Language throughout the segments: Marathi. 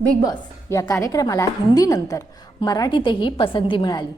बिग बॉस या कार्यक्रमाला हिंदीनंतर मराठीतही पसंती मिळाली.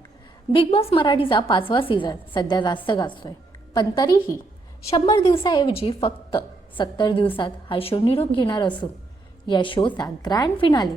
बिग बॉस मराठीचा पाचवा सीझन सध्या जास्त गाजतोय. पण तरीही शंभर दिवसाऐवजी फक्त सत्तर दिवसात हा शो निरोप घेणार असून या शोचा ग्रँड फिनाले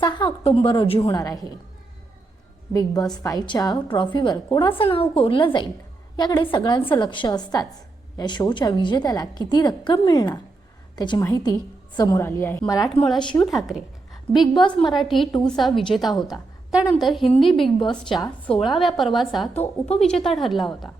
सहा ऑक्टोंबर रोजी होणार आहे. बिग बॉस फाईव्हच्या ट्रॉफीवर कोणाचं नाव कोरलं जाईल याकडे सगळ्यांचं लक्ष असताच या शोच्या विजेत्याला किती रक्कम मिळणार त्याची माहिती समोर आली आहे. मराठमोळा शिव ठाकरे बिग बॉस मराठी टूचा विजेता होता. त्यानंतर हिंदी बिग बॉसच्या सोळाव्या पर्वाचा तो उपविजेता ठरला होता.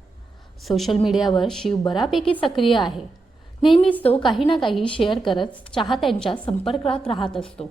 सोशल मीडियावर शिव बऱ्यापैकी सक्रिय आहे. नेहमीच तो काही ना काही शेअर करत चाहत्यांच्या संपर्कात राहत असतो.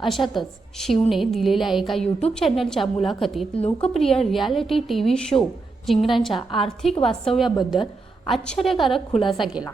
अशातच शिवने दिलेल्या एका यूट्यूब चॅनलच्या मुलाखतीत लोकप्रिय रियालिटी टी व्ही शो जिंगरांच्या आर्थिक वास्तव्याबद्दल आश्चर्यकारक खुलासा केला.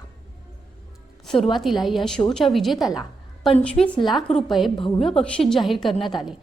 सुरुवातीला या शोच्या विजेत्याला पंचवीस लाख रुपये भव्य बक्षीस जाहीर करण्यात आले.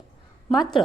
मात्र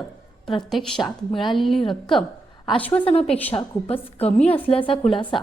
प्रत्यक्षात मिळालेली रक्कम आश्वासनापेक्षा खूपच कमी असल्याचा खुलासा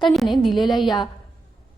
त्याने दिलेल्या या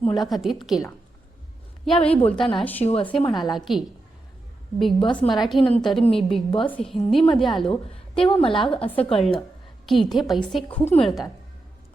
मुलाखतीत केला. यावेळी बोलताना शिव असे म्हणाला की बिग बॉस मराठीनंतर मी बिग बॉस हिंदीमध्ये आलो तेव्हा मला असं कळलं की इथे पैसे खूप मिळतात.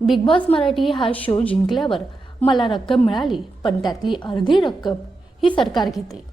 बिग बॉस मराठी हा शो जिंकल्यावर मला रक्कम मिळाली पण त्यातली अर्धी रक्कम ही सरकार घेते.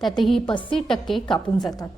त्यातही पस्तीस टक्के कापून जातात.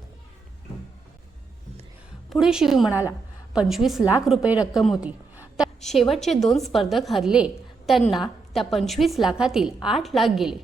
पुढे शिव म्हणाला पंचवीस लाख रुपये रक्कम होती. त्या शेवटचे दोन स्पर्धक हरले त्यांना त्या पंचवीस लाखातील आठ लाख गेले.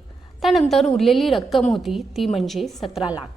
त्यानंतर उरलेली रक्कम होती ती म्हणजे सतरा लाख.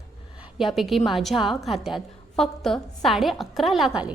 यापैकी माझ्या खात्यात फक्त साडे अकरा लाख आले.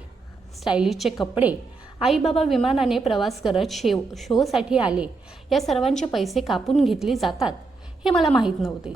स्टायलिशचे कपडे आई बाबा विमानाने प्रवास करत शेव शोसाठी आले. या सर्वांचे पैसे कापून घेतले जातात. हे मला माहीत नव्हते.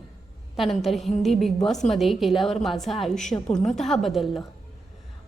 त्यानंतर हिंदी बिग बॉसमध्ये गेल्यावर माझं आयुष्य पूर्णतः बदललं.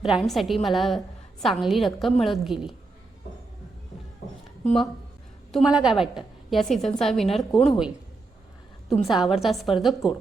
ब्रँडसाठी मला चांगली रक्कम मिळत गेली. मग तुम्हाला काय वाटतं? या सीझनचा विनर कोण होईल? तुमचा आवडता स्पर्धक कोण?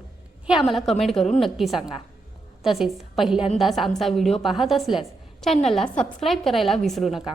हे आम्हाला कमेंट करून नक्की सांगा. तसेच पहिल्यांदाच आमचा व्हिडिओ पाहत असल्यास चॅनलला सबस्क्राईब करायला विसरू नका.